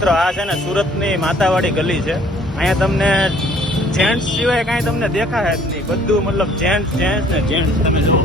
મિત્રો, આ છે ને સુરતની માતાવાડી ગલી છે. અહીંયા તમને જેન્ટ્સ સિવાય કાંઈ તમને દેખાય જ નહીં. બધું મતલબ જેન્ટ્સ જેન્ટ્સ ને જેન્ટ્સ. તમે જુઓ.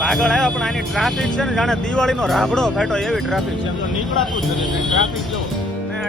ભાગળ આવ્યો, પણ આની ટ્રાફિક છે ને જાણે દિવાળીનો રાબડો ફેટો એવી ટ્રાફિક છે. એમનો નીકળાતું જ નથી. ટ્રાફિક જો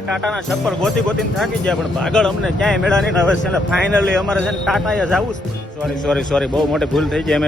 ટાટાના છપ્પર ગોતી ગોતીને થાકી ગયા, પણ ભાગળ અમને ક્યાંય મેળા નહીં. હવે છે ફાઇનલી અમારે છે ને ટાટાએ જ સોરી સોરી સોરી બહુ મોટી ભૂલ થઈ ગઈ. અમે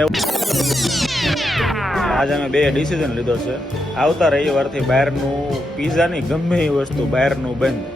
આજે અમે બે ડિસિઝન લીધો છે. આવતા રવિવારથી બહારનું પીઝાની ગમે એ વસ્તુ બહારનું બંધ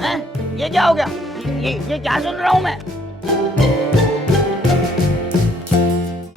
हैं? ये क्या हो गया ये ये क्या सुन रहा हूँ मैं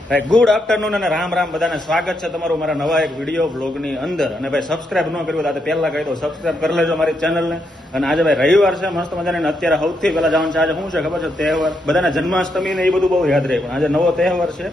ભાઈ ગુડ આફ્ટરનૂન અને રામ રામ બધાને સ્વાગત છે તમારું મારા નવા એક વિડીયો બ્લોગની અંદર અને ભાઈ સબસ્ક્રાઇબ ન કર્યું તો પહેલા કહી દો સબસ્ક્રાઇબ કરી લેજો મારી ચેનલને અને આજે ભાઈ રવિવાર છે મસ્ત મજાની અને અત્યારે સૌથી પહેલા જવાનું છે આજે શું છે ખબર છે તહેવાર બધાને જન્માષ્ટમી ને એ બધું બહુ યાદ રહે પણ આજે નવો તહેવાર છે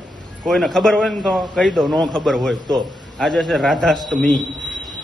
કોઈને ખબર હોય ને તો કહી દો ન ખબર હોય તો આજે છે રાધાષ્ટમી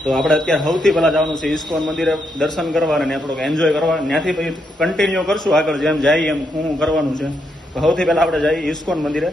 તો આપણે અત્યારે સૌથી પહેલા જવાનું છે ઇસ્કોન મંદિરે દર્શન કરવા અને આપણો એન્જોય કરવા. ત્યાંથી પછી કન્ટિન્યુ કરશું આગળ જેમ જઈએ એમ શું કરવાનું છે. તો સૌથી પહેલા આપણે જઈએ ઇસ્કોન મંદિરે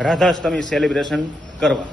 રાધાષ્ટમી સેલિબ્રેશન કરવા.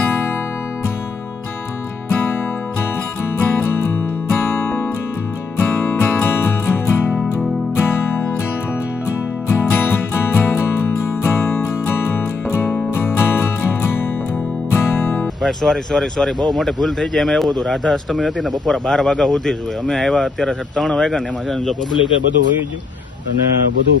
ભાઈ સોરી સોરી સોરી બહુ મોટી ભૂલ થઈ ગઈ. એમાં એવું હતું રાધા અષ્ટમી હતી ને બપોરે બાર વાગ્યા સુધી જ હોય. અમે આવ્યા અત્યારે ત્રણ વાગ્યા ને એમાં જો પબ્લિક બધું હોય ગયું અને બધું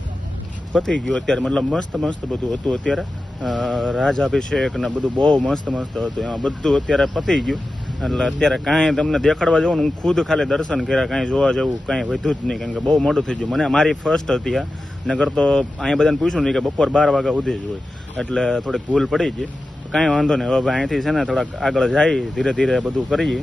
પતી ગયું અત્યારે. મતલબ મસ્ત મસ્ત બધું હતું અત્યારે. રાજ રાજાભિષેક ને બધું બહુ મસ્ત મસ્ત હતું. એમાં બધું અત્યારે પતી ગયું. એટલે અત્યારે કાંઈ તમને દેખાડવા જવું હું ખુદ ખાલી દર્શન કર્યા, કાંઈ જોવા જેવું કાંઈ વધ્યું જ નહીં, કારણ કે બહુ મોડું થઈ ગયું. મને મારી ફર્સ્ટ હતી આ. નગર તો અહીંયા બધાને પૂછ્યું નહીં કે બપોર બાર વાગ્યા સુધી જ હોય. એટલે થોડીક ભૂલ પડી ગઈ. કાંઈ વાંધો નહીં. હવે અહીંથી છે ને થોડાક આગળ જઈ ધીરે ધીરે બધું કરીએ.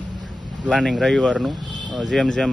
પ્લાનિંગ રવિવારનું. જેમ જેમ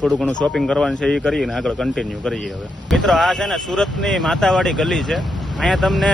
થોડું ઘણું શોપિંગ કરવાનું છે એ કરીએ ને આગળ કન્ટિન્યુ કરીએ હવે. મિત્રો, આ છે ને સુરતની માતાવાડી ગલી છે. અહીંયા તમને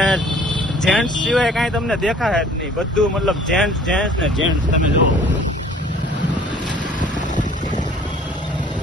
જેન્ટ્સ સિવાય કાંઈ તમને દેખાય જ નહીં. બધું મતલબ જેન્ટ્સ જેન્ટ્સ ને જેન્ટ્સ તમે જુઓ.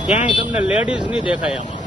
ક્યાંય તમને લેડીઝ નહીં દેખાય આમાં.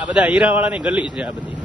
આ બધા હીરાવાળાની ગલી છે આ બધી.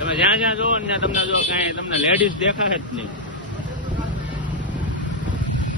તમે જ્યાં જ્યાં જોવો ને તમને જો કઈ તમને લેડીઝ દેખાય જ નહીં.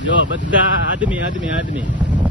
જો બધા આદમી આદમી આદમી.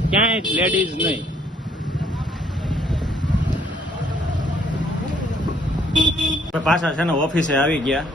ક્યાંય લેડીઝ નહીં. પાછા છે ને ઓફિસે આવી ગયા.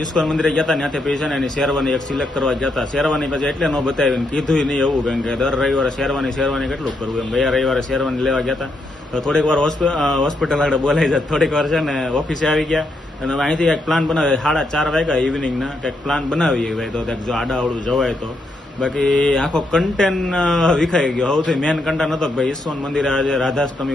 ઈસ્કોન મંદિરે ગયા હતા ત્યાંથી પછી છે ને એની શેરવાની એક સિલેક્ટ કરવા ગયા હતા. શેરવાની પછી એટલે ન બતાવી ને કીધું નહીં એવું કેમ કે દર રવિવારે શેરવાની શેરવાની કેટલું કરવું એમ. ગયા રવિવારે શેરવાની લેવા ગયા હતા. તો થોડીક વાર હોસ્પિ- હોસ્પિટલ આગળ બોલાઈ જાય. થોડીક વાર છે ને ઓફિસે આવી ગયા. અને હવે અહીંથી એક પ્લાન બનાવ્યો સાડા ચાર વાગ્યા ઇવનિંગના કંઈક પ્લાન બનાવીએ ભાઈ. તો કંઈક જો આડાવડું જવાય તો. બાકી આખો કન્ટેન વિખાઈ ગયો. સૌથી મેન કન્ટેન હતો કે ભાઈ ઈશ્વન મંદિરે આજે રાધાષ્ટમી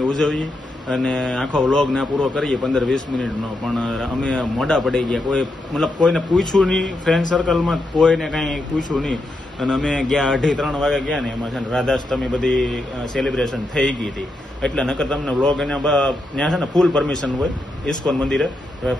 ઉજવીએ અને આખો વ્લોગ ને પૂરો કરીએ પંદર વીસ મિનિટનો. પણ અમે મોડા પડી ગયા. કોઈ, મતલબ કોઈને પૂછ્યું નહીં ફ્રેન્ડ સર્કલમાં કોઈને કાંઈ પૂછ્યું નહીં. અને અમે ગયા અઢી, ત્રણ વાગે ગયા ને, એમાં છે ને રાધાષ્ટમી બધી સેલિબ્રેશન થઈ ગઈ હતી. એટલે નકર તમને વ્લોગ એને ત્યાં છે ને ફૂલ પરમિશન હોય, ઇસ્કોન મંદિરે.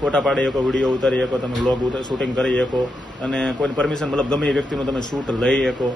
ફોટા પાડી શકો વીડિયો ઉતારી શકો, તમે વ્લોગ શૂટિંગ કરી શકો. અને કોઈની પરમિશન મતલબ ગમે એ વ્યક્તિનું તમે શૂટ લઈ શકો.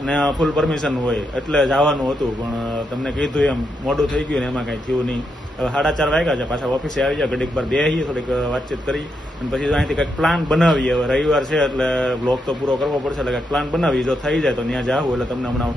અને ફૂલ પરમિશન હોય, એટલે જવાનું હતું, પણ તમને કીધું એમ, મોડું થઈ ગયું ને એમાં કાંઈ થયું નહીં. હવે સાડા ચાર વાગ્યા છે, પાછા ઓફિસે આવી જાય ઘડીક પર બેસીએ થોડીક વાતચીત કરી. અને પછી અહીંથી કંઈક પ્લાન બનાવીએ. હવે રવિવાર છે, એટલે બ્લોગ તો પૂરો કરવો પડશે, એટલે કંઈક પ્લાન બનાવી જો થઈ જાય તો ત્યાં જાવું એટલે તમને હમણાં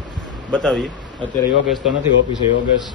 બતાવીએ. અત્યારે યોગેશ તો નથી ઓફિસે યોગેશ.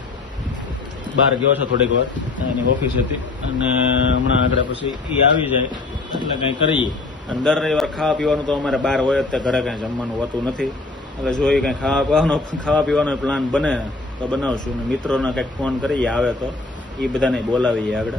બહાર ગયો છે થોડીક વાર, એની ઓફિસ હતી. અને હમણાં આગળ પછી એ આવી જાય, એટલે કંઈ કરીએ. અને દર રવિવાર ખાવા પીવાનું તો અમારે બહાર હોય જ, તે ઘરે કાંઈ જમવાનું હોતું નથી. એટલે જો એ કંઈ ખાવા પીવાનો ખાવા પીવાનો પ્લાન બને તો બનાવશું. અને મિત્રોને કંઈક ફોન કરીએ, આવે તો એ બધાને બોલાવીએ આગળ.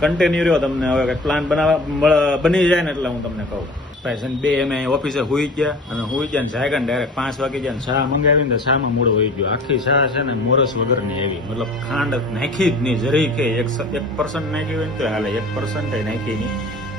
કન્ટિન્યુ રહ્યો તમને, હવે કંઈક પ્લાન બનાવવા બની જાય ને એટલે હું તમને કહું. ને બે એમ ઓફિસે હોઈ ગયા અને હોઈ ગયા ને જાગ્યા ડાયરેક્ટ પાંચ વાગે ગયા ને મંગાવી ને ચામાં મૂળ હોઈ ગયો. આખી ચા છે ને મોરસ વગરની આવી. મતલબ ખાંડ નાખી જ નહીં, જરી કે એક એક પર્સન્ટ નાખી હોય ને તો હાલે. એક પર્સન્ટ નાખી નહીં.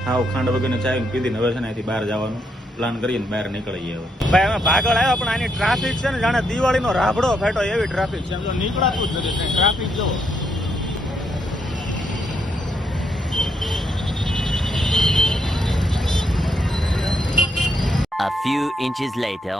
હાવ ખાંડ વગરની ચા પીધી ને હવે છે ને અહીંથી બહાર જવાનું. પ્લાન કરીને બહાર નીકળીએ હવે. ભાઈ અમે ભાગળ આવ્યા, પણ આની ટ્રાફિક છે ને જાણે દિવાળીનો રાબડો ફેટો એવી ટ્રાફિક છે. તો નીકળાતું જ નથી. ટ્રાફિક જો few inches later.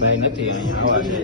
ભાઈ નથી અહીંયા આવા છે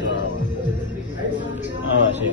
આવા છે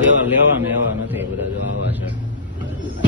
લેવા લેવા ને એવા નથી બધા જો આવા છે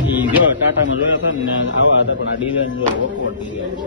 ઈ જો ટાટામાં જોયા હતા ને આવા હતા પણ આ ડિઝાઇન જો ઓકવર્ડ ડિઝાઇન છે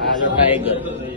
આ જો ટાઈગર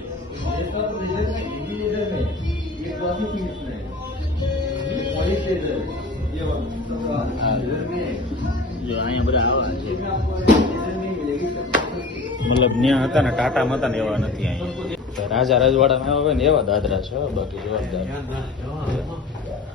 મતલબ ત્યાં હતા ને ટાટામાં હતા ને એવા નથી અહીંયા. રાજા રજવાડામાં એવા હોય ને એવા દાદરા છે બાકી જવાબદાર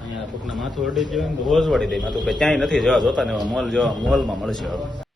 અહીંયા કોકના માથું અડી ગયું હોજ વળી દે. માથું કઈ ક્યાંય નથી જવા જોતા ને એવા મોલ જેવા મોલમાં મળશે હવે.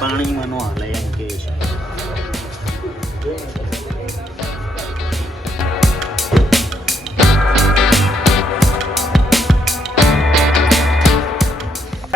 પાણીમાં ન હાલે એમ કે છે.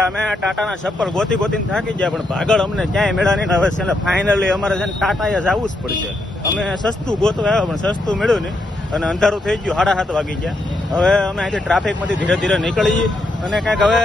અમે ટાટાના ચપ્પલ ગોતી ગોતીને થાકી ગયા, પણ ભાગળ અમને ક્યાંય મેળા નહીં આવે છે ને ફાઇનલી અમારે છે ને ટાટાએ જવું જ પડશે. અમે સસ્તું ગોતવા આવ્યા, પણ સસ્તું મેળ્યું નહીં. અને અંધારું થઈ ગયું, સાડા સાત વાગી ગયા. હવે અમે અહીંથી ટ્રાફિકમાંથી ધીરે ધીરે નીકળીએ અને કંઈક હવે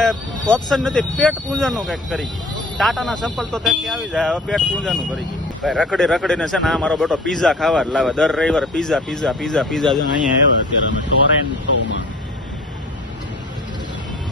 ઓપ્શન નથી, પેટ પૂંજાનું કંઈક કરી ટાટાના સંપલ તો ત્યાંથી આવી જાય, હવે પેટ પૂંજાનું કરી ભાઈ, રખડી રખડીને છે ને આ મારો બેટો પીઝા ખાવા જ લાવે. દર રવિવાર પીઝા પીઝા પીઝા પીઝા જો અહીંયા આવ્યો અત્યારે અમે ટોરેન્ટોમાં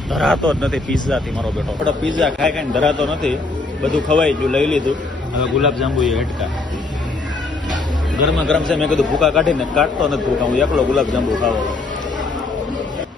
ધરાતો જ નથી pizza થી મારો બેટો. બેટો પીઝા ખાઈ ખાઈને ધરાતો નથી. બધું ખવાઈ ગયું, લઈ લીધું. હવે ગુલાબજાંબુ એ હટકા. ગરમા ગરમ છે, મેં કીધું ભૂકા કાઢીને કાઢતો નથી ભૂકા હું એકલો ગુલાબજાંબુ ખાવો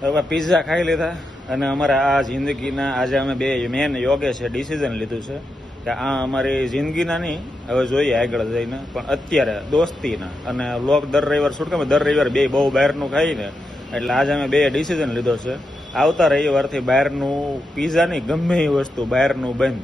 હવે પીઝા ખાઈ લીધા અને અમારા આ જિંદગીના, આજે અમે બે મેન યોગે છે ડિસિઝન લીધું છે કે આ અમારી જિંદગીના નહીં, હવે જોઈએ આગળ જઈને. પણ અત્યારે દોસ્તીના અને લોક દર રવિવાર શું કે દર રવિવાર બે બહુ બહારનું ખાઈને. એટલે આજે અમે બે ડિસિઝન લીધો છે. આવતા રવિવારથી બહારનું પીઝા ગમે એ વસ્તુ બહારનું બંધ.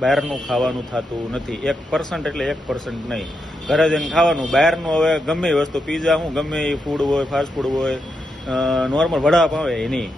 બહારનું ખાવાનું થતું નથી. એક પર્સન્ટ એટલે એક પર્સન્ટ નહીં. ઘરે જઈને ખાવાનું. બહારનું હવે ગમે વસ્તુ પીઝા હું, ગમે એ ફૂડ હોય ફાસ્ટ ફૂડ હોય નોર્મલ વડાપાવ હોય એ નહીં.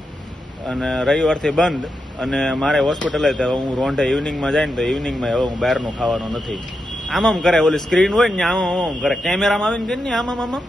અને રવિવારથી બંધ. અને મારે હોસ્પિટલે તો હું રોંઢે ઇવનિંગમાં જાય ને તો ઇવનિંગમાં હવે હું બહારનું ખાવાનું નથી. આમ આમ કરે ઓલી સ્ક્રીન હોય ને આમ આમ કરે. કેમેરામાં આવીને કે ને આમ આમ આમ આમ?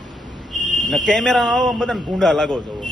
ને કેમેરામાં આવો બધાને ભૂંડા લાગો છો.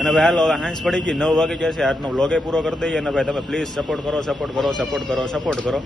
અને ભાઈ હાલો હવે હાંસ પડી ગઈ, નવ વાગે છે. આજનો વ્લોગે પૂરો કરી દઈએ અને ભાઈ તમે પ્લીઝ સપોર્ટ કરો સપોર્ટ કરો સપોર્ટ કરો સપોર્ટ કરો.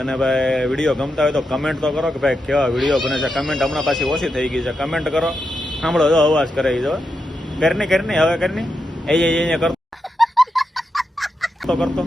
અને ભાઈ વીડિયો ગમતા હોય તો કમેન્ટ તો કરો કે ભાઈ કેવા વીડિયો બને છે. કમેન્ટ હમણાં પાછી ઓછી થઈ ગઈ છે. કમેન્ટ કરો. સાંભળો જો અવાજ કરે જો. કરની કરની હવે કરની એ અહીંયા કરતો. કરતો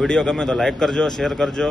વીડિયો ગમે તો લાઇક કરજો શેર કરજો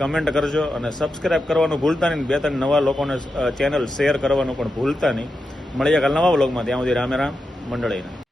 કમેન્ટ કરજો અને સબસ્ક્રાઇબ કરવાનું ભૂલતા નહીં. બે, ત્રણ નવા લોકોને ચેનલ શેર કરવાનું પણ ભૂલતા નહીં. મળીએ કાલ નવા બ્લોગમાં ત્યાં સુધી રામે રામ. मंडळीनं